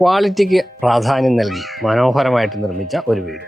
ക്വാളിറ്റിക്ക് പ്രാധാന്യം നൽകി മനോഹരമായിട്ട് നിർമ്മിച്ച ഒരു വീട്.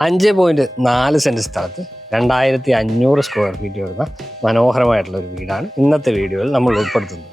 അഞ്ച് പോയിന്റ് നാല് സെന്റ് സ്ഥലത്ത് രണ്ടായിരത്തി അഞ്ഞൂറ് സ്ക്വയർ ഫീറ്റ് വരുന്ന മനോഹരമായിട്ടുള്ള ഒരു വീടാണ് ഇന്നത്തെ വീഡിയോയിൽ നമ്മൾ ഉൾപ്പെടുത്തുന്നത്.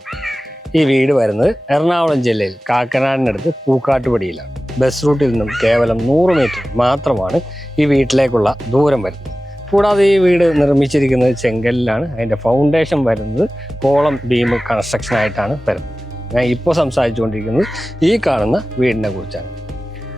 ഈ വീട് വരുന്നത് എറണാകുളം ജില്ലയിൽ കാക്കനാടിനടുത്ത് പൂക്കാട്ടുപടിയിലാണ്. ബസ് റൂട്ടിൽ നിന്നും കേവലം നൂറ് മീറ്റർ മാത്രമാണ് ഈ വീട്ടിലേക്കുള്ള ദൂരം വരുന്നത്. കൂടാതെ ഈ വീട് നിർമ്മിച്ചിരിക്കുന്നത് ചെങ്കല്ലിലാണ്. അതിന്റെ ഫൗണ്ടേഷൻ വരുന്നത് കോളം ബീം കൺസ്ട്രക്ഷനായിട്ടാണ് വരുന്നത്. ഞാൻ ഇപ്പോൾ സംസാരിച്ചുകൊണ്ടിരിക്കുന്നത് ഈ കാണുന്ന വീടിനെ കുറിച്ചാണ്.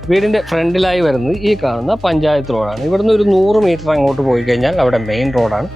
വീടിന്റെ ഫ്രണ്ടിലായി വരുന്നത് ഈ കാണുന്ന പഞ്ചായത്ത് റോഡാണ്. ഇവിടുന്ന് ഒരു നൂറ് മീറ്റർ അങ്ങോട്ട് പോയി കഴിഞ്ഞാൽ അവിടെ മെയിൻ റോഡാണ്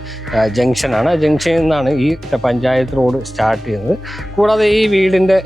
ജംഗ്ഷനാണ്. ജംഗ്ഷനിൽ നിന്നാണ് ഈ പഞ്ചായത്ത് റോഡ് സ്റ്റാർട്ട് ചെയ്യുന്നത്. കൂടാതെ ഈ വീടിന്റെ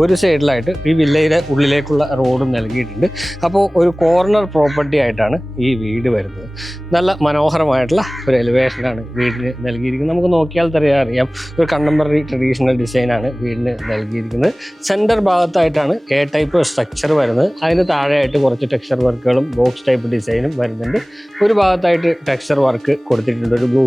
ഒരു സൈഡിലായിട്ട് ഈ വില്ലയുടെ ഉള്ളിലേക്കുള്ള റോഡും നൽകിയിട്ടുണ്ട്. അപ്പോൾ ഒരു കോർണർ പ്രോപ്പർട്ടി ആയിട്ടാണ് ഈ വീട് വരുന്നത്. നല്ല മനോഹരമായിട്ടുള്ള ഒരു എലിവേഷനാണ് വീടിന് നൽകിയിരിക്കുന്നത്. നമുക്ക് നോക്കിയാൽ തന്നെ അറിയാം ഒരു കണ്ടംപററി ട്രഡീഷണൽ ഡിസൈനാണ് വീടിന് നൽകിയിരിക്കുന്നത്. സെന്റർ ഭാഗത്തായിട്ടാണ് എ ടൈപ്പ് സ്ട്രക്ചർ വരുന്നത്. അതിന് താഴെയായിട്ട് കുറച്ച് ടെക്സ്ചർ വർക്കുകളും ബോക്സ് ടൈപ്പ് ഡിസൈനും വരുന്നുണ്ട്. ഒരു ഭാഗത്തായിട്ട് ടെക്സ്ചർ വർക്ക് കൊടുത്തിട്ടുണ്ട്. ഒരു ബ്ലൂ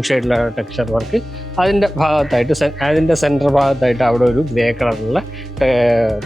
ഷെയ്ഡിലുള്ള ടെക്സ്ചർ വർക്ക് അതിന്റെ ഭാഗത്തായിട്ട് അതിന്റെ സെന്റർ ഭാഗത്തായിട്ട് അവിടെ ഒരു ഗ്രേ കളറിലുള്ള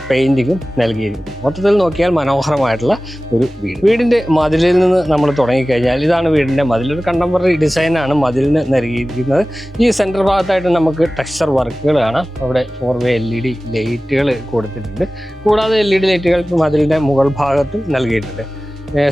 പെയിന്റിങ്ങും നൽകിയിരിക്കുന്നു. മൊത്തത്തിൽ നോക്കിയാൽ മനോഹരമായിട്ടുള്ള ഒരു വീട്. വീടിന്റെ മതിലിൽ നിന്ന് നമ്മൾ തുടങ്ങിക്കഴിഞ്ഞാൽ ഇതാണ് വീടിന്റെ മതിൽ. ഒരു കണ്ടംപററി ഡിസൈനാണ് മതിലിന് നൽകിയിരിക്കുന്നത്. ഈ സെന്റർ ഭാഗത്തായിട്ട് നമുക്ക് ടെക്സ്ചർ വർക്കുകൾ കാണാം. അവിടെ four way L E D ലൈറ്റുകൾ കൊടുത്തിട്ടുണ്ട്. കൂടാതെ എൽ ഇ ഡി ലൈറ്റുകൾ മതിലിന്റെ മുകൾ ഭാഗത്തും നൽകിയിട്ടുണ്ട്.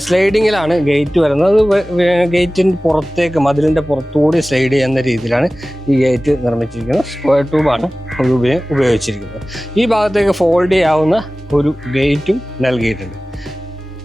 സ്ലൈഡിങ്ങിലാണ് ഗേറ്റ് വരുന്നത്. അത് ഗേറ്റിന്റെ പുറത്തേക്ക് മതിലിന്റെ പുറത്തുകൂടി സ്ലൈഡ് ചെയ്യുന്ന രീതിയിലാണ് ഈ ഗേറ്റ് നിർമ്മിച്ചിരിക്കുന്നത്. സ്ക്വയർ ട്യൂബാണ് ഉപയോ ഉപയോഗിച്ചിരിക്കുന്നത്. ഈ ഭാഗത്തേക്ക് ഫോൾഡ് ചെയ്യാവുന്ന ഒരു ഗേറ്റും നൽകിയിട്ടുണ്ട്.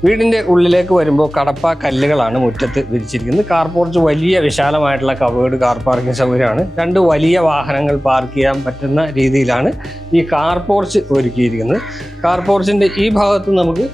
വീടിന്റെ ഉള്ളിലേക്ക് വരുമ്പോൾ കടപ്പ കല്ലുകളാണ് മുറ്റത്ത് വിരിച്ചിരിക്കുന്നത്. കാർ പോർച്ച് വലിയ വിശാലമായിട്ടുള്ള കവേർഡ് കാർ പാർക്കിംഗ് സൗകര്യമാണ്. രണ്ട് വലിയ വാഹനങ്ങൾ പാർക്ക് ചെയ്യാൻ പറ്റുന്ന രീതിയിലാണ് ഈ കാർ പോർച്ച് ഒരുക്കിയിരിക്കുന്നത്. കാർ പോർച്ചിന്റെ ഈ ഭാഗത്ത് നമുക്ക്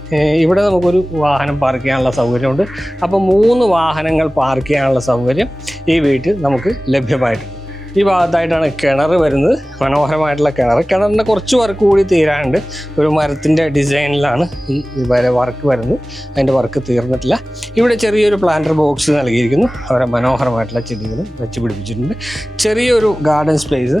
ഇവിടെ നമുക്കൊരു വാഹനം പാർക്ക് ചെയ്യാനുള്ള സൗകര്യമുണ്ട്. അപ്പോൾ മൂന്ന് വാഹനങ്ങൾ പാർക്ക് ചെയ്യാനുള്ള സൗകര്യം ഈ വീട്ടിൽ നമുക്ക് ലഭ്യമായിട്ടുണ്ട്. ഈ ഭാഗത്തായിട്ടാണ് കിണർ വരുന്നത്. മനോഹരമായിട്ടുള്ള കിണർ. കിണറിന്റെ കുറച്ച് വർക്ക് കൂടി തീരാനുണ്ട്. ഒരു മരത്തിന്റെ ഡിസൈനിലാണ് ഈ വരെ വർക്ക് വരുന്നത്. അതിന്റെ വർക്ക് തീർന്നിട്ടില്ല. ഇവിടെ ചെറിയൊരു പ്ലാന്റർ ബോക്സ് നൽകിയിരിക്കുന്നു. അവരെ മനോഹരമായിട്ടുള്ള ചെടികളും വെച്ച് പിടിപ്പിച്ചിട്ടുണ്ട്. ചെറിയൊരു ഗാർഡൻ സ്പേസ്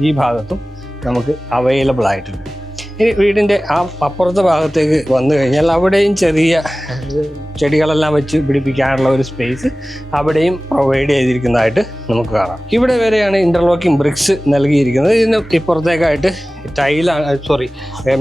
ഈ ഭാഗത്തും നമുക്ക് അവൈലബിൾ ആയിട്ടുണ്ട്. ഇനി വീടിന്റെ ആ അപ്പുറത്തെ ഭാഗത്തേക്ക് വന്നു കഴിഞ്ഞാൽ അവിടെയും ചെറിയ ചെടികളെല്ലാം വെച്ച് പിടിപ്പിക്കാനുള്ള ഒരു സ്പേസ് അവിടെയും പ്രൊവൈഡ് ചെയ്തിരിക്കുന്നതായിട്ട് നമുക്ക് കാണാം. ഇവിടെ വരെയാണ് ഇന്റർലോക്കിംഗ് ബ്രിക്സ് നൽകിയിരിക്കുന്നത്. ഇതിന് ഇപ്പുറത്തേക്കായിട്ട് ടൈലാണ് സോറി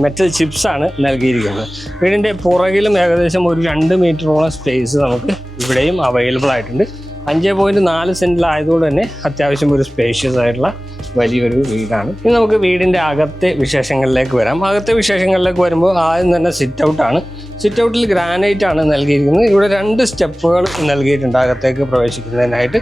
മെറ്റൽ ചിപ്സ് ആണ് നൽകിയിരിക്കുന്നത്. വീടിന്റെ പുറകിലും ഏകദേശം ഒരു രണ്ട് മീറ്ററോളം സ്പേസ് നമുക്ക് ഇവിടെയും അവൈലബിൾ ആയിട്ടുണ്ട്. അഞ്ച് പോയിന്റ് നാല് സെന്റിലായതുകൊണ്ട് തന്നെ അത്യാവശ്യം ഒരു സ്പേഷ്യസ് ആയിട്ടുള്ള വലിയൊരു വീടാണ്. ഇനി നമുക്ക് വീടിന്റെ അകത്തെ വിശേഷങ്ങളിലേക്ക് വരാം. അകത്തെ വിശേഷങ്ങളിലേക്ക് വരുമ്പോൾ ആദ്യം തന്നെ സിറ്റ് ഔട്ടാണ് സിറ്റ് ഔട്ടിൽ ഗ്രാനൈറ്റ് ആണ് നൽകിയിരിക്കുന്നത്. ഇവിടെ രണ്ട് സ്റ്റെപ്പുകൾ നൽകിയിട്ടുണ്ട് അകത്തേക്ക് പ്രവേശിക്കുന്നതിനായിട്ട്.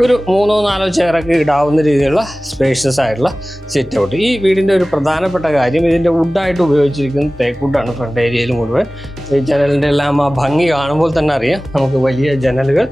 ഒരു മൂന്നോ നാലോ ചെയറൊക്കെ ഇടാവുന്ന രീതിയിലുള്ള സ്പേഷ്യസ് ആയിട്ടുള്ള സിറ്റ് ഔട്ട്. ഈ വീടിന്റെ ഒരു പ്രധാനപ്പെട്ട കാര്യം ഇതിന്റെ വുഡായിട്ട് ഉപയോഗിച്ചിരിക്കുന്നത് തേക്ക് വുഡാണ് ഫ്രണ്ട് ഏരിയയിൽ മുഴുവൻ. ഈ ജനലിന്റെ എല്ലാം ആ ഭംഗി കാണുമ്പോൾ തന്നെ അറിയാം നമുക്ക് വലിയ ജനലുകൾ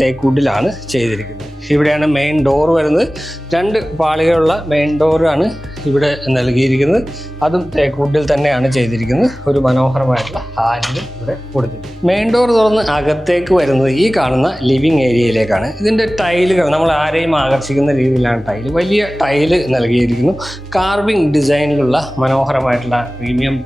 തേക്ക് വുഡിലാണ് ചെയ്തിരിക്കുന്നത്. ഇവിടെയാണ് മെയിൻ ഡോർ വരുന്നത്. രണ്ട് പാളികളുള്ള മെയിൻ ഡോറാണ് ഇവിടെ നൽകിയിരിക്കുന്നത്. അതും തേക്കൂട്ടിൽ തന്നെയാണ് ചെയ്തിരിക്കുന്നത്. ഒരു മനോഹരമായിട്ടുള്ള ഹാൻഡിലും ഇവിടെ കൊടുത്തിട്ടുണ്ട്. മെയിൻ ഡോർ തുറന്ന് അകത്തേക്ക് വരുന്നത് ഈ കാണുന്ന ലിവിങ് ഏരിയയിലേക്കാണ്. ഇതിന്റെ ടൈലുകൾ നമ്മൾ ആരെയും ആകർഷിക്കുന്ന രീതിയിലാണ് ടൈൽ വലിയ ടൈൽ നൽകിയിരിക്കുന്നു. കാർവിംഗ് ഡിസൈനിലുള്ള മനോഹരമായിട്ടുള്ള പ്രീമിയം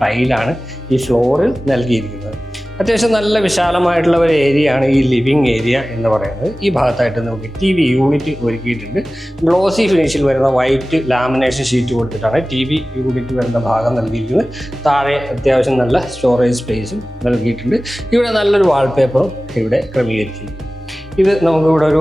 ടൈലാണ് ഈ ഫ്ലോറിൽ നൽകിയിരിക്കുന്നത്. അത്യാവശ്യം നല്ല വിശാലമായിട്ടുള്ള ഒരു ഏരിയ ആണ് ഈ ലിവിങ് ഏരിയ എന്ന് പറയുന്നത്. ഈ ഭാഗത്തായിട്ട് നമുക്ക് ടി വി യൂണിറ്റ് ഒരുക്കിയിട്ടുണ്ട്. ഗ്ലോസി ഫിനിഷിൽ വരുന്ന വൈറ്റ് ലാമിനേഷൻ ഷീറ്റ് കൊടുത്തിട്ടാണ് ടി വി യൂണിറ്റ് വരുന്ന ഭാഗം നൽകിയിരിക്കുന്നത്. താഴെ അത്യാവശ്യം നല്ല സ്റ്റോറേജ് സ്പേസും നൽകിയിട്ടുണ്ട്. ഇവിടെ നല്ലൊരു വാൾപേപ്പറും ഇവിടെ ക്രമീകരിച്ചിരിക്കുന്നു. ഇത് നമുക്കിവിടെ ഒരു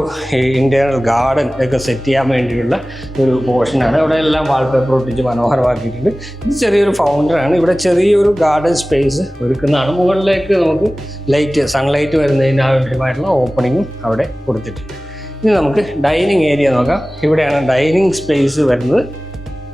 ഇന്റേണൽ ഗാർഡൻ ഒക്കെ സെറ്റ് ചെയ്യാൻ വേണ്ടിയുള്ള ഒരു പോർഷനാണ്. ഇവിടെ എല്ലാം വാൾപേപ്പർ ഒട്ടിച്ച് മനോഹരമാക്കിയിട്ടുണ്ട്. ഇത് ചെറിയൊരു ഫൗണ്ടറാണ് ഇവിടെ ചെറിയൊരു ഗാർഡൻ സ്പേസ് ഒരുക്കുന്നതാണ്. മുകളിലേക്ക് നമുക്ക് ലൈറ്റ് സൺലൈറ്റ് വരുന്നതിന് ഓപ്പണിങ്ങും അവിടെ കൊടുത്തിട്ടുണ്ട്. ഇനി നമുക്ക് ഡൈനിങ് ഏരിയ നോക്കാം. ഇവിടെയാണ് ഡൈനിങ് സ്പേസ് വരുന്നത്.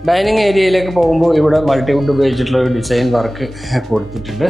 ഡൈനിങ് ഏരിയയിലേക്ക് പോകുമ്പോൾ ഇവിടെ മൾട്ടിവുഡ് ഉപയോഗിച്ചിട്ടുള്ള ഒരു ഡിസൈൻ വർക്ക് കൊടുത്തിട്ടുണ്ട്.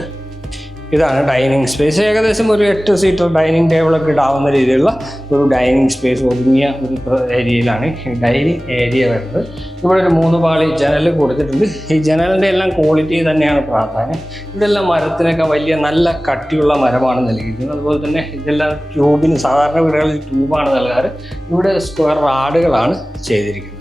ഇതാണ് ഡൈനിങ് സ്പേസ്. ഏകദേശം ഒരു എട്ട് സീറ്റർ ഡൈനിങ് ടേബിളൊക്കെ ഇടാവുന്ന രീതിയിലുള്ള ഒരു ഡൈനിങ് സ്പേസ് ഒതുങ്ങിയ ഒരു ഏരിയയിലാണ് ഡൈനിങ് ഏരിയ വരുന്നത്. ഇവിടെ ഒരു മൂന്ന് പാളി ജനൽ കൊടുത്തിട്ടുണ്ട്. ഈ ജനലിന്റെ എല്ലാം ക്വാളിറ്റി തന്നെയാണ് പ്രാധാന്യം. ഇതെല്ലാം മരത്തിനൊക്കെ വലിയ നല്ല കട്ടിയുള്ള മരമാണ് നൽകിയിരിക്കുന്നത്. അതുപോലെ തന്നെ ഇതെല്ലാം ട്യൂബിന് സാധാരണ വീടുകളിൽ ട്യൂബാണ് നൽകാറ്. ഇവിടെ സ്ക്വയർ റാഡുകളാണ് ചെയ്തിരിക്കുന്നത്.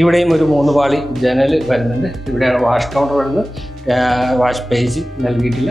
ഇവിടെയും ഒരു മൂന്ന് പാളി ജനൽ വരുന്നുണ്ട്. ഇവിടെയാണ് വാഷ് കൗണ്ടർ വരുന്നത്. വാഷ് പേജ് നൽകിയിട്ടില്ല.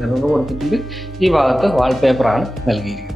നിറവ് കൊടുത്തിട്ടുണ്ട്. ഈ ഭാഗത്ത് വാൾപേപ്പറാണ് നൽകിയിരിക്കുന്നത്.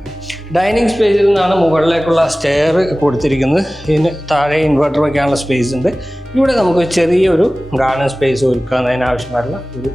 ഡൈനിങ് സ്പേസിൽ നിന്നാണ് മുകളിലേക്കുള്ള സ്റ്റെയർ കൊടുത്തിരിക്കുന്നത്. ഇതിന് താഴെ ഇൻവെർട്ടർ വയ്ക്കാനുള്ള സ്പേസ് ഉണ്ട്. ഇവിടെ നമുക്ക് ചെറിയൊരു ഗാർഡൻ സ്പേസ് ഒരുക്കുന്നതിന് ആവശ്യമായിട്ടുള്ള ഒരു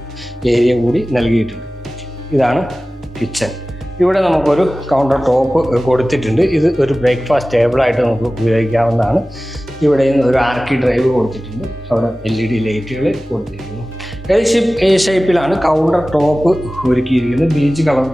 ഏരിയ കൂടി നൽകിയിട്ടുണ്ട്. ഇതാണ് കിച്ചൺ ഇവിടെ നമുക്കൊരു കൗണ്ടർ ടോപ്പ് കൊടുത്തിട്ടുണ്ട്. ഇത് ഒരു ബ്രേക്ക്ഫാസ്റ്റ് ടേബിളായിട്ട് നമുക്ക് ഉപയോഗിക്കാവുന്നതാണ്. ഇവിടെ ഒരു ആർക്കി ഡ്രൈവ് കൊടുത്തിട്ടുണ്ട്. അവിടെ എൽ ഇ ഡി ലൈറ്റുകൾ കൊടുത്തിരിക്കുന്നു എൽ ഷിപ്പ് എ ഷേപ്പിലാണ് കൗണ്ടർ ടോപ്പ് ഒരുക്കിയിരിക്കുന്നത്. Beech colour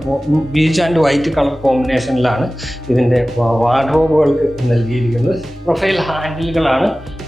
beech and white colour കോമ്പിനേഷനിലാണ് ഇതിന്റെ വാർഡ്രോബുകൾക്ക് നൽകിയിരിക്കുന്നത്. പ്രൊഫൈൽ ഹാൻഡിലുകളാണ്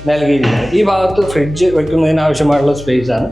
നൽകിയിരിക്കുന്നത്. ഈ ഭാഗത്ത് ഫ്രിഡ്ജ് വയ്ക്കുന്നതിന് ആവശ്യമായുള്ള സ്പേസ് ആണ്.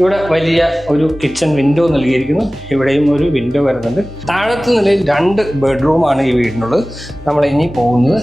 ഇവിടെ വലിയ ഒരു കിച്ചൺ വിൻഡോ നൽകിയിരിക്കുന്നു. ഇവിടെയും ഒരു വിൻഡോ വരുന്നുണ്ട്. താഴത്തെ നിലയിൽ രണ്ട് ബെഡ്റൂമാണ് ഈ വീടിനുള്ളത്. നമ്മൾ ഇനി പോകുന്നത്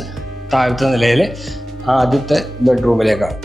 താഴത്തെ നിലയിലെ ആദ്യത്തെ ബെഡ്റൂമിലേക്കാണ്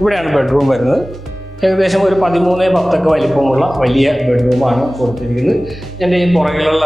ഇവിടെയാണ് ബെഡ്റൂം വരുന്നത്. ഏകദേശം ഒരു പതിമൂന്ന് പത്തൊക്കെ വലിപ്പമുള്ള വലിയ ബെഡ്റൂമാണ് കൊടുത്തിരിക്കുന്നത്. എന്റെ ഈ പുറകിലുള്ള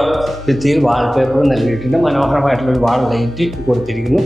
ഭിത്തിയിൽ വാൾ പേപ്പർ നൽകിയിട്ടുണ്ട്. മനോഹരമായിട്ടുള്ള ഒരു വാൾ ലൈറ്റ് കൊടുത്തിരിക്കുന്നു.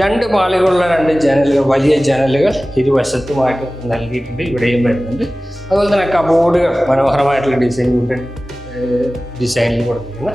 രണ്ട് പാളികളുള്ള രണ്ട് ജനലുകൾ വലിയ ജനലുകൾ ഇരുവശത്തുമായിട്ട് നൽകിയിട്ടുണ്ട്. ഇവിടെയും വരുന്നുണ്ട്. അതുപോലെ തന്നെ കബോർഡുകൾ മനോഹരമായിട്ടുള്ള ഡിസൈൻ വുഡൻ ഡിസൈനിൽ കൊടുത്തിരിക്കുന്ന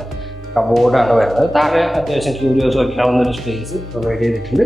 കബോർഡാണ് വരുന്നത്. താഴെ അത്യാവശ്യം ക്യൂരിയോസ് വയ്ക്കാവുന്ന ഒരു സ്പേസ് പ്രൊവൈഡ് ചെയ്തിട്ടുണ്ട്.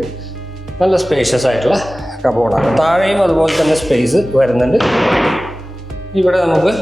നല്ല സ്പേഷ്യസ് ആയിട്ടുള്ള കബോർഡാണ് താഴെയും അതുപോലെ തന്നെ സ്പേസ് വരുന്നുണ്ട്. ഇവിടെ നമുക്ക്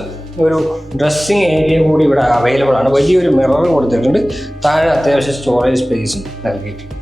ഒരു ഡ്രസ്സിങ് ഏരിയ കൂടി ഇവിടെ അവൈലബിൾ ആണ്. വലിയൊരു മിറർ കൊടുത്തിട്ടുണ്ട്. താഴെ അത്യാവശ്യം സ്റ്റോറേജ് സ്പേസും നൽകിയിട്ടുണ്ട്.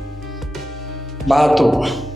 ബാത്റൂം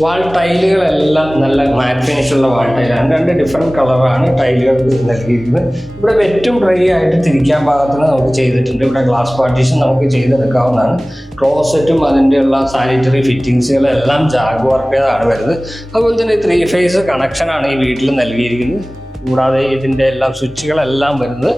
വാൾ ടൈലുകളെല്ലാം നല്ല മാറ്റ് ഫിനിഷ് ഉള്ള വാൾ ടൈലാണ്. രണ്ട് ഡിഫറെന്റ് കളറാണ് ടൈലുകൾ നൽകിയിരിക്കുന്നത്. ഇവിടെ വെറ്റും ഡ്രൈ ആയിട്ട് തിരിക്കാൻ പാകത്തിന് നമുക്ക് ചെയ്തിട്ടുണ്ട്. ഇവിടെ ഗ്ലാസ് പാർട്ടീഷൻ നമുക്ക് ചെയ്തെടുക്കാവുന്നതാണ്. ക്ലോസറ്റും അതിന്റെയുള്ള സാനിറ്ററി ഫിറ്റിങ്സുകളെല്ലാം ജാഗ്വാറിന്റെതാണ് വരുന്നത്. അതുപോലെ തന്നെ ത്രീ ഫേസ് കണക്ഷനാണ് ഈ വീട്ടിൽ നൽകിയിരിക്കുന്നത്. കൂടാതെ ഇതിന്റെ എല്ലാം സ്വിച്ചുകളെല്ലാം വരുന്നത്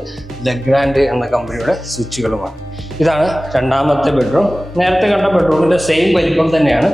ലഗ്രാൻഡ് എന്ന കമ്പനിയുടെ സ്വിച്ചുകളുമാണ്. ഇതാണ് രണ്ടാമത്തെ ബെഡ്റൂം നേരത്തെ കണ്ട ബെഡ്റൂമിന്റെ സെയിം വലിപ്പം തന്നെയാണ്.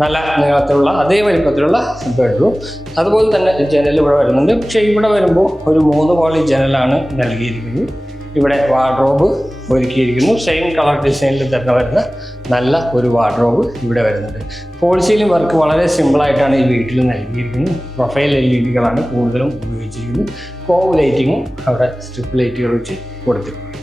നല്ല നീളത്തിലുള്ള അതേ വലിപ്പത്തിലുള്ള ബെഡ്റൂം അതുപോലെ തന്നെ ജനൽ ഇവിടെ വരുന്നുണ്ട്. പക്ഷേ ഇവിടെ വരുമ്പോൾ ഒരു മൂന്ന് പാളി ജനലാണ് നൽകിയിരിക്കുന്നത്. ഇവിടെ വാർഡ്രോബ് ഒരുക്കിയിരിക്കുന്നു. സെയിം കളർ ഡിസൈനിൽ തന്നെ വരുന്ന നല്ല ഒരു വാർഡ്രോബ് ഇവിടെ വരുന്നുണ്ട്. ഫോൾ വർക്ക് വളരെ സിമ്പിളായിട്ടാണ് ഈ വീട്ടിൽ നൽകിയിരിക്കുന്നത്. പ്രൊഫൈൽ എൽ ഇ ഡികളാണ് കൂടുതലും ഉപയോഗിച്ചിരിക്കുന്നത്. കോവ് ലൈറ്റിങ്ങും അവിടെ സ്ട്രിപ്പ് ലൈറ്റുകൾ വെച്ച് കൊടുത്തിട്ടുണ്ട്.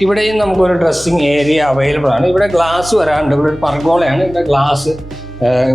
ഇവിടെയും നമുക്കൊരു ഡ്രസ്സിങ് ഏരിയ അവൈലബിൾ ആണ്. ഇവിടെ ഗ്ലാസ് വരാറുണ്ട്. ഇവിടെ ഒരു പർഗോളയാണ് ഇവിടെ ഗ്ലാസ്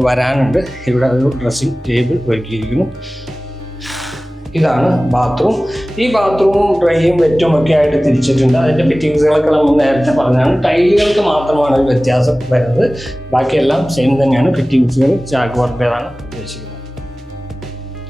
വരാനുണ്ട്. ഇവിടെ ഒരു ഡ്രസ്സിംഗ് ടേബിൾ ഒരുക്കിയിരിക്കുന്നു. ഇതാണ് ബാത്റൂം ഈ ബാത്റൂമും ഡ്രൈയും വെറ്റും ഒക്കെ ആയിട്ട് തിരിച്ചിട്ടുണ്ട്. അതിന്റെ ഫിറ്റിങ്സുകളൊക്കെ നമ്മൾ നേരത്തെ പറഞ്ഞാണ് ടൈലുകൾക്ക് മാത്രമാണ് ഒരു വ്യത്യാസം വരുന്നത്. ബാക്കിയെല്ലാം സെയിം തന്നെയാണ്. ഫിറ്റിങ്സുകൾ ചാക്ക് വർക്കേതാണ് ഉദ്ദേശിക്കുന്നത്.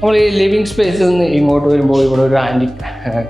നമ്മൾ ഈ ലിവിങ് സ്പേസിൽ നിന്ന് ഇങ്ങോട്ട് വരുമ്പോൾ ഇവിടെ ഒരു ആന്റി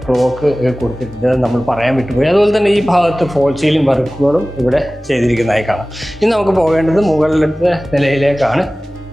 ക്ലോക്ക് കൊടുത്തിട്ടുണ്ട്. നമ്മൾ പറയാൻ വിട്ടുപോയി. അതുപോലെ തന്നെ ഈ ഭാഗത്ത് ഫോൾ സീലിംഗ് വർക്കുകളും ഇവിടെ ചെയ്തിരിക്കുന്നതായി കാണാം. ഇനി നമുക്ക് പോകേണ്ടത് മുകളിലത്തെ നിലയിലേക്കാണ്.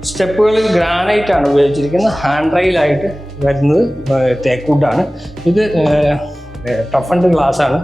സ്റ്റെപ്പുകളിൽ ഗ്രാനൈറ്റ് ആണ് ഉപയോഗിച്ചിരിക്കുന്നത്. ഹാൻഡ് റെയിലായിട്ട് വരുന്നത് തേക്കുഡാണ് ഇത് ടഫൻഡ് ഗ്ലാസ് ആണ്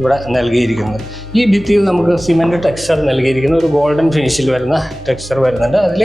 ഇവിടെ നൽകിയിരിക്കുന്നത്. ഈ ഭിത്തിയിൽ നമുക്ക് സിമെന്റ് ടെക്സ്ചർ നൽകിയിരിക്കുന്ന ഒരു ഗോൾഡൻ ഫിനിഷിൽ വരുന്ന ടെക്സ്ചർ വരുന്നുണ്ട്. അതിൽ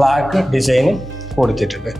ബ്ലാക്ക് ഡിസൈനും കൊടുത്തിട്ടുണ്ട്.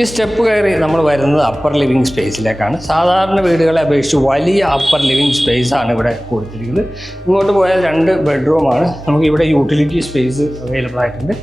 ഈ സ്റ്റെപ്പ് കയറി നമ്മൾ വരുന്നത് അപ്പർ ലിവിങ് സ്പേസിലേക്കാണ് സാധാരണ വീടുകളെ അപേക്ഷിച്ച് വലിയ അപ്പർ ലിവിങ് സ്പേസ് ആണ് ഇവിടെ കൊടുത്തിരിക്കുന്നത്. ഇങ്ങോട്ട് പോയാൽ രണ്ട് ബെഡ്റൂമാണ് നമുക്ക് ഇവിടെ യൂട്ടിലിറ്റി സ്പേസ് അവൈലബിൾ ആയിട്ടുണ്ട്.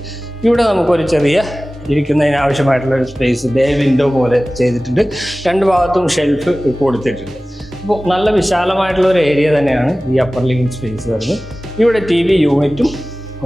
ഇവിടെ നമുക്കൊരു ചെറിയ ഇരിക്കുന്നതിന് ആവശ്യമായിട്ടുള്ള ഒരു സ്പേസ് ബേ വിൻഡോ പോലെ ചെയ്തിട്ടുണ്ട്. രണ്ട് ഭാഗത്തും ഷെൽഫ് കൊടുത്തിട്ടുണ്ട്. അപ്പോൾ നല്ല വിശാലമായിട്ടുള്ള ഒരു ഏരിയ തന്നെയാണ് ഈ അപ്പർ ലിവിങ് സ്പേസ് വരുന്നത്. ഇവിടെ ടി വി യൂണിറ്റും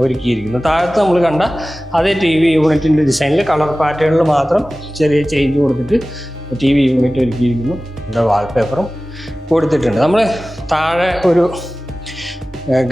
ഒരുക്കിയിരിക്കുന്നു. താഴത്ത് നമ്മൾ കണ്ട അതേ ടി വി യൂണിറ്റിന്റെ ഡിസൈനിൽ കളർ പാറ്റേണിൽ മാത്രം ചെറിയ ചേഞ്ച് കൊടുത്തിട്ട് ടി വി യൂണിറ്റ് ഒരുക്കിയിരിക്കുന്നു. ഇവിടെ വാൾപേപ്പറും കൊടുത്തിട്ടുണ്ട്. നമ്മൾ താഴെ ഒരു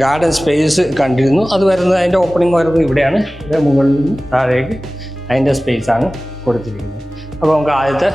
ഗാർഡൻ സ്പേസ് കണ്ടിരുന്നു. അത് വരുന്നത് അതിന്റെ ഓപ്പണിംഗ് വരുന്നത് ഇവിടെയാണ്. ഇവിടെ മുകളിൽ നിന്ന് താഴേക്ക് അതിന്റെ സ്പേസാണ് കൊടുത്തിരിക്കുന്നത്. അപ്പോൾ നമുക്ക് ആദ്യത്തെ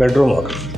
ബെഡ്റൂം നോക്കാം.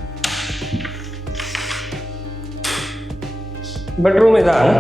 ബെഡ്റൂം ഇതാണ്.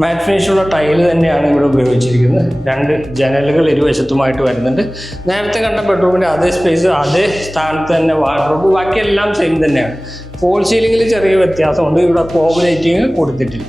മാറ്റ് ഫിനിഷുള്ള ടൈൽ തന്നെയാണ് ഇവിടെ ഉപയോഗിച്ചിരിക്കുന്നത്. രണ്ട് ജനലുകൾ ഇരുവശത്തുമായിട്ട് വരുന്നുണ്ട്. നേരത്തെ കണ്ട ബെഡ്റൂമിന്റെ അതേ സ്പേസ് അതേ സ്ഥാനത്ത് തന്നെ വാർഡ്രോബ് ബാക്കിയെല്ലാം സെയിം തന്നെയാണ്. ഫോൾ സീലിങ്ങിൽ ചെറിയ വ്യത്യാസമുണ്ട്. ഇവിടെ ലൈറ്റിങ് കൊടുത്തിട്ടില്ല.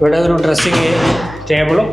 ഇവിടെ ഒരു ഡ്രസ്സിങ് ടേബിളും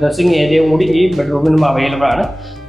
ഡ്രസ്സിങ് ഏരിയയും കൂടി ഈ ബെഡ്റൂമിനും അവൈലബിൾ ആണ്.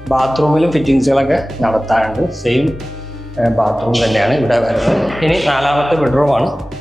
ബാത്റൂമിലും ഫിറ്റിങ്സുകളൊക്കെ നടത്താറുണ്ട്. സെയിം ബാത്റൂം തന്നെയാണ് ഇവിടെ വരുന്നത്. ഇനി നാലാമത്തെ ബെഡ്റൂമാണ്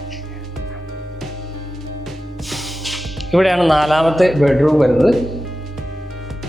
ഇവിടെയാണ് നാലാമത്തെ ബെഡ്റൂം വരുന്നത്.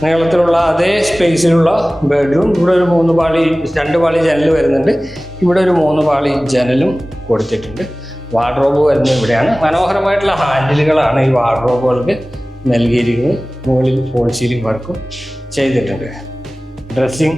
നീളത്തിലുള്ള അതേ സ്പേസിലുള്ള ബെഡ്റൂം ഇവിടെ ഒരു മൂന്ന് പാളി രണ്ട് പാളി ജനൽ വരുന്നുണ്ട്. ഇവിടെ ഒരു മൂന്ന് പാളി ജനലും കൊടുത്തിട്ടുണ്ട്. വാർഡ്രോബ് വരുന്നത് ഇവിടെയാണ്. മനോഹരമായിട്ടുള്ള ഹാൻഡിലുകളാണ് ഈ വാർഡ്രോബുകൾക്ക് നൽകിയിരിക്കുന്നത്. മുകളിൽ ഫോൾ സീലിംഗ് വർക്കും ചെയ്തിട്ടുണ്ട്. ഡ്രസ്സിങ്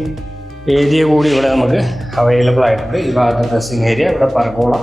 ഏരിയ കൂടി ഇവിടെ നമുക്ക് അവൈലബിൾ ആയിട്ടുണ്ട്. ഈ ഭാഗത്ത് ഡ്രസ്സിങ് ഏരിയ ഇവിടെ പറക്കോള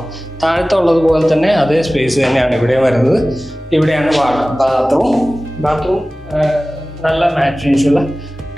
താഴത്തുള്ളത് പോലെ തന്നെ അതേ സ്പേസ് തന്നെയാണ് ഇവിടെ വരുന്നത്. ഇവിടെയാണ് ബാത്റൂം ബാത്റൂം നല്ല മാറ്റ് ഫിനിഷുള്ള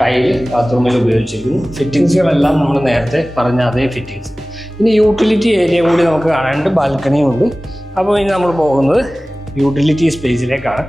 ടൈൽ ബാത്റൂമിൽ ഉപയോഗിച്ചിരിക്കുന്നു. ഫിറ്റിങ്സുകളെല്ലാം നമ്മൾ നേരത്തെ പറഞ്ഞ അതേ ഫിറ്റിങ്സ് ഇനി യൂട്ടിലിറ്റി ഏരിയ കൂടി നമുക്ക് കാണാനുണ്ട്. ബാൽക്കണിയും ഉണ്ട്. അപ്പോൾ ഇനി നമ്മൾ പോകുന്നത് യൂട്ടിലിറ്റി സ്പേസിലേക്കാണ്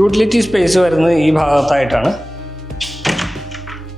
യൂട്ടിലിറ്റി സ്പേസ് വരുന്നത് ഈ ഭാഗത്തായിട്ടാണ്.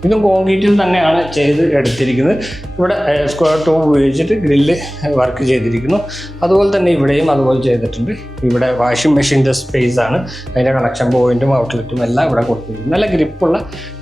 ഇതും കോൺക്രീറ്റിൽ തന്നെയാണ് ചെയ്ത് എടുത്തിരിക്കുന്നത്. ഇവിടെ സ്ക്വയർ ടോ ഉപയോഗിച്ചിട്ട് ഗ്രില്ല് വർക്ക് ചെയ്തിരിക്കുന്നു. അതുപോലെ തന്നെ ഇവിടെയും അതുപോലെ ചെയ്തിട്ടുണ്ട്. ഇവിടെ വാഷിംഗ് മെഷീന്റെ സ്പേസ് ആണ്. അതിന്റെ കണക്ഷൻ പോയിന്റും ഔട്ട്ലെറ്റും എല്ലാം ഇവിടെ കൊടുത്തിരിക്കുന്നത് നല്ല ഗ്രിപ്പുള്ള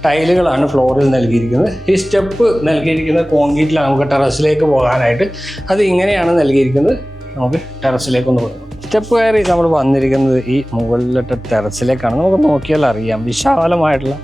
ടൈലുകളാണ് ഫ്ലോറിൽ നൽകിയിരിക്കുന്നത്. ഈ സ്റ്റെപ്പ് നൽകിയിരിക്കുന്നത് കോൺക്രീറ്റിൽ നമുക്ക് ടെറസിലേക്ക് പോകാനായിട്ട്. അത് ഇങ്ങനെയാണ് നൽകിയിരിക്കുന്നത്. നമുക്ക് ടെറസിലേക്കൊന്ന് പോകാം. സ്റ്റെപ്പ് കയറി നമ്മൾ വന്നിരിക്കുന്നത് ഈ മുകളിലിട്ട ടെറസിലേക്കാണ്. നമുക്ക് നോക്കിയാൽ അറിയാം. വിശാലമായിട്ടുള്ള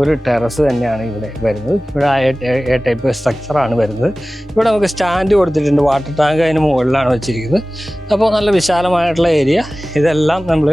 ഒരു ടെറസ് തന്നെയാണ് ഇവിടെ വരുന്നത്. ഇവിടെ എ ടൈപ്പ് സ്ട്രക്ചറാണ് വരുന്നത്. ഇവിടെ നമുക്ക് സ്റ്റാൻഡ് കൊടുത്തിട്ടുണ്ട്. വാട്ടർ ടാങ്ക് അതിന് മുകളിലാണ് വെച്ചിരിക്കുന്നത്. അപ്പോൾ നല്ല വിശാലമായിട്ടുള്ള ഏരിയ ഇതെല്ലാം നമ്മൾ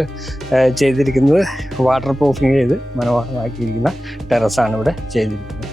ചെയ്തിരിക്കുന്നത് വാട്ടർ പ്രൂഫിങ് ചെയ്ത് മനോഹരമാക്കിയിരിക്കുന്ന ടെറസാണ് ഇവിടെ ചെയ്തിരിക്കുന്നത്.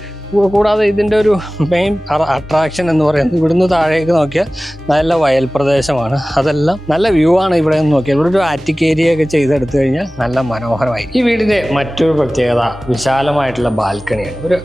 കൂടാതെ ഇതിന്റെ ഒരു മെയിൻ അട്രാക്ഷൻ എന്ന് പറയുന്നത് ഇവിടുന്ന് താഴേക്ക് നോക്കിയാൽ നല്ല വയൽ പ്രദേശമാണ്. അതെല്ലാം നല്ല വ്യൂ ആണ് ഇവിടെ നിന്ന് നോക്കിയാൽ. ഇവിടെ ഒരു ആറ്റിക് ഏരിയ ഒക്കെ ചെയ്തെടുത്തു കഴിഞ്ഞാൽ നല്ല മനോഹരമായി ഈ വീടിന്റെ മറ്റൊരു പ്രത്യേകത വിശാലമായിട്ടുള്ള ബാൽക്കണിയാണ് ഒരു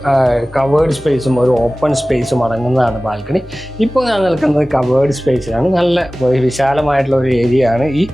കവേർഡ് സ്പേസും ഒരു ഓപ്പൺ സ്പേസും അടങ്ങുന്നതാണ് ബാൽക്കണി ഇപ്പോൾ ഞാൻ നിൽക്കുന്നത് കവേർഡ് സ്പേസിലാണ് നല്ല വിശാലമായിട്ടുള്ള ഒരു ഏരിയ ആണ് ഈ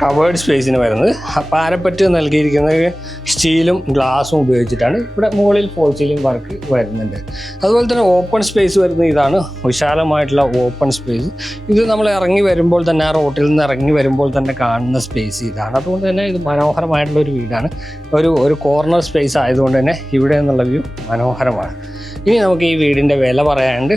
കവേർഡ് സ്പേസിന് വരുന്നത്. പാരപ്പറ്റ് നൽകിയിരിക്കുന്നത് സ്റ്റീലും ഗ്ലാസും ഉപയോഗിച്ചിട്ടാണ്. ഇവിടെ മുകളിൽ ഫോൾ സീലിംഗ് വർക്ക് വരുന്നുണ്ട്. അതുപോലെ തന്നെ ഓപ്പൺ സ്പേസ് വരുന്ന ഇതാണ്. വിശാലമായിട്ടുള്ള ഓപ്പൺ സ്പേസ് ഇത് നമ്മൾ ഇറങ്ങി വരുമ്പോൾ തന്നെ ആ റോട്ടിൽ നിന്ന് ഇറങ്ങി വരുമ്പോൾ തന്നെ കാണുന്ന സ്പേസ് ഇതാണ്. അതുകൊണ്ട് തന്നെ ഇത് മനോഹരമായിട്ടുള്ള ഒരു വീടാണ്. ഒരു ഒരു കോർണർ സ്പേസ് ആയതുകൊണ്ട് തന്നെ ഇവിടെ നിന്നുള്ള വ്യൂ മനോഹരമാണ്. ഇനി നമുക്ക് ഈ വീടിന്റെ വില പറയാണ്ട്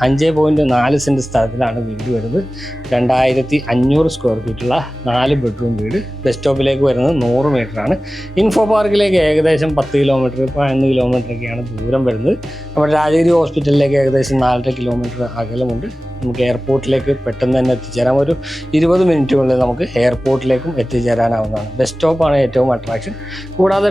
അഞ്ച് പോയിന്റ് നാല് സെന്റ് സ്ഥലത്തിലാണ് വീട് വരുന്നത്. രണ്ടായിരത്തി അഞ്ഞൂറ് സ്ക്വയർ ഫീറ്റുള്ള നാല് ബെഡ്റൂം വീട്. ബസ് സ്റ്റോപ്പിലേക്ക് വരുന്നത് നൂറ് മീറ്ററാണ് ഇൻഫോ പാർക്കിലേക്ക് ഏകദേശം പത്ത് കിലോമീറ്റർ പതിനൊന്ന് കിലോമീറ്ററൊക്കെയാണ് ദൂരം വരുന്നത്. നമ്മുടെ രാജഗിരി ഹോസ്പിറ്റലിലേക്ക് ഏകദേശം നാലര കിലോമീറ്റർ അകലമുണ്ട്. നമുക്ക് എയർപോർട്ടിലേക്ക് പെട്ടെന്ന് തന്നെ എത്തിച്ചേരാം. ഒരു ഇരുപത് മിനിറ്റുകളിൽ നമുക്ക് എയർപോർട്ടിലേക്കും എത്തിച്ചേരാനാവുന്നതാണ്. ബസ് സ്റ്റോപ്പാണ് ഏറ്റവും അട്രാക്ഷൻ കൂടാതെ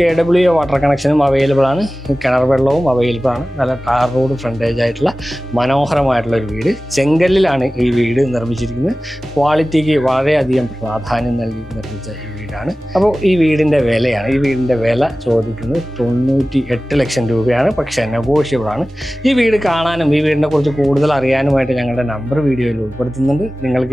കെ ഡബ്ല്യു വാട്ടർ കണക്ഷനും അവൈലബിൾ ആണ്. കിണർ വെള്ളവും അവൈലബിൾ ആണ്. നല്ല ടാർ റോഡ് ഫ്രണ്ടേജ് ആയിട്ടുള്ള മനോഹരമായിട്ടുള്ള ഒരു വീട്. ചെങ്കല്ലിലാണ് ഈ വീട് നിർമ്മിച്ചിരിക്കുന്നത്. ക്വാളിറ്റിക്ക് വളരെയധികം പ്രാധാന്യം നൽകി നിർമ്മിച്ച ഈ വീടാണ്. അപ്പോൾ ഈ വീടിന്റെ വിലയാണ്. ഈ വീടിന്റെ വില ചോദിക്കുന്നത് തൊണ്ണൂറ്റി എട്ട് ലക്ഷം രൂപയാണ്. പക്ഷേ നെഗോഷ്യബിൾ ആണ്. ഈ വീട് കാണാനും ഈ വീടിനെ കുറിച്ച് കൂടുതൽ അറിയാനുമായിട്ട് ഞങ്ങളുടെ നമ്പർ വീഡിയോയിൽ ഉൾപ്പെടുത്തുന്നുണ്ട്. നിങ്ങൾക്ക്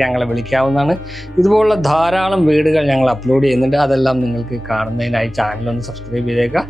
ഞങ്ങളെ വിളിക്കാവുന്നതാണ്. ഇതുപോലുള്ള ധാരാളം വീടുകൾ ഞങ്ങൾ അപ്ലോഡ് ചെയ്യുന്നുണ്ട്. അതെല്ലാം നിങ്ങൾക്ക് കാണുന്നതിനായി ഒന്ന് സബ്സ്ക്രൈബ് ചെയ്തേക്കുക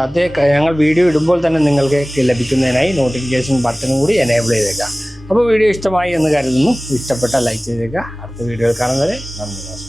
അതേ ഞങ്ങൾ വീഡിയോ ഇടുമ്പോൾ തന്നെ നിങ്ങൾക്ക് ലഭിക്കുന്നതിനായി നോട്ടിഫിക്കേഷൻ ബട്ടണും കൂടി എനേബിൾ ചെയ്തേക്കുക അപ്പോൾ വീഡിയോ ഇഷ്ടമായി എന്ന് കരുതുന്നു. ഇഷ്ടപ്പെട്ട ലൈക്ക് ചെയ്തേക്കുക അടുത്ത വീഡിയോയിൽ കാണുന്നവരെ നന്ദി നമസ്കാരം.